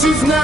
Sensiz ne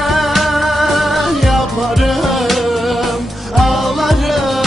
yaparım? Ağlarım,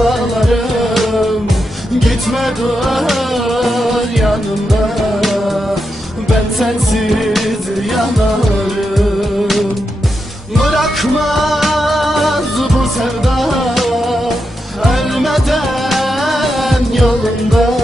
ağlarım. Gitme dur yanımda Ben sensiz yanarım. Bırakmaz bu sevda. Ölmeden yolunda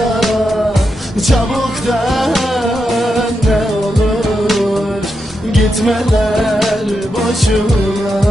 Gitmeler boşuna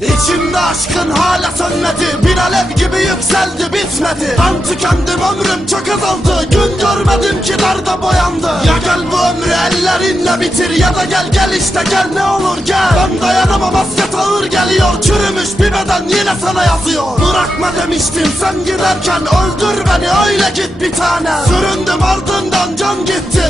İçimde aşkın hala sönmedi. Bir alev gibi yükseldi bitmedi. Ben tükendim ömrüm çok azaldı Gün görmedim ki derde boyandı. Ya gel bu ömrü ellerinle bitir Ya da gel gel işte gel ne olur gel. Ben dayanamam hasret ağır geliyor. Çürümüş bir beden yine sana yazıyor. Bırakma demiştim sen giderken Öldür beni öyle git bir tane. Süründüm ardından can gitti.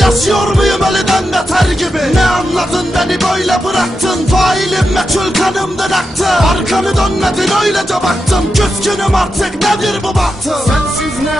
Yaşıyor muyum ölüden beter gibi anladın beni böyle bıraktın. Failim meçhul kanımdan aktı Arkanı dönmedin öylece baktım. Küskünüm artık nedir bu bahtım Sensiz ne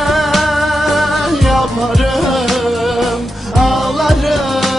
yaparım? Ağlarım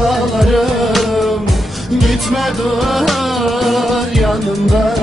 ağlarım. Gitme dur yanımda.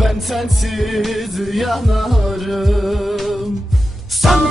Ben sensiz yanarım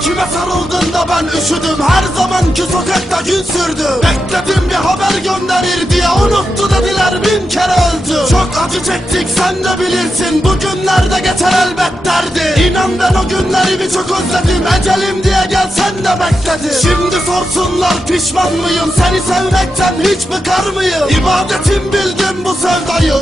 kime sarıldın da ben üşüdüm. Her zamanki sokakta gün sürdü. Bekledim bir haber gönderir diye Unuttu dediler bin kere öldü. Çok acı çektik sen de bilirsin. Bu günlerde geçer elbet derdi. İnan ben o günlerimi çok özledim. Ecelim gel sen de bekledim Şimdi sorsunlar pişman mıyım? Seni sevmekten hiç bıkar mıyım? İbadetim bildim bu sevdayı.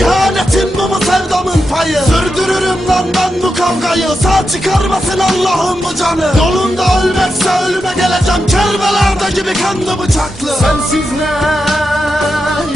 İhanetin bu mu sevdamın payı? Sürdürürüm lan ben bu kavgayı. Sağ çıkarmasın Allah'ım bu canı. Yolunda ölmekse ölüme geleceğim. Kerbela'da gibi kanlı bıçaklı. Sensiz ne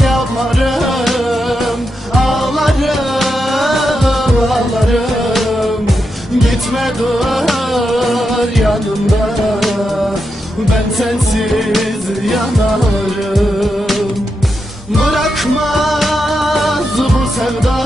yaparım? Ağlarım ağlarım. Gitme dur yanımda. Ben sensiz yanarım. Bırakmaz bu sevda.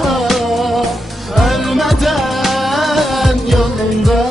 Ölmeden yolunda.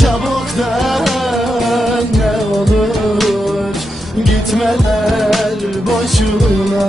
Çabuk dön ne olur Gitmeler boşuna.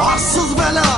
Arsız bela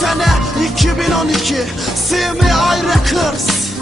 Sene 2012 See me I Records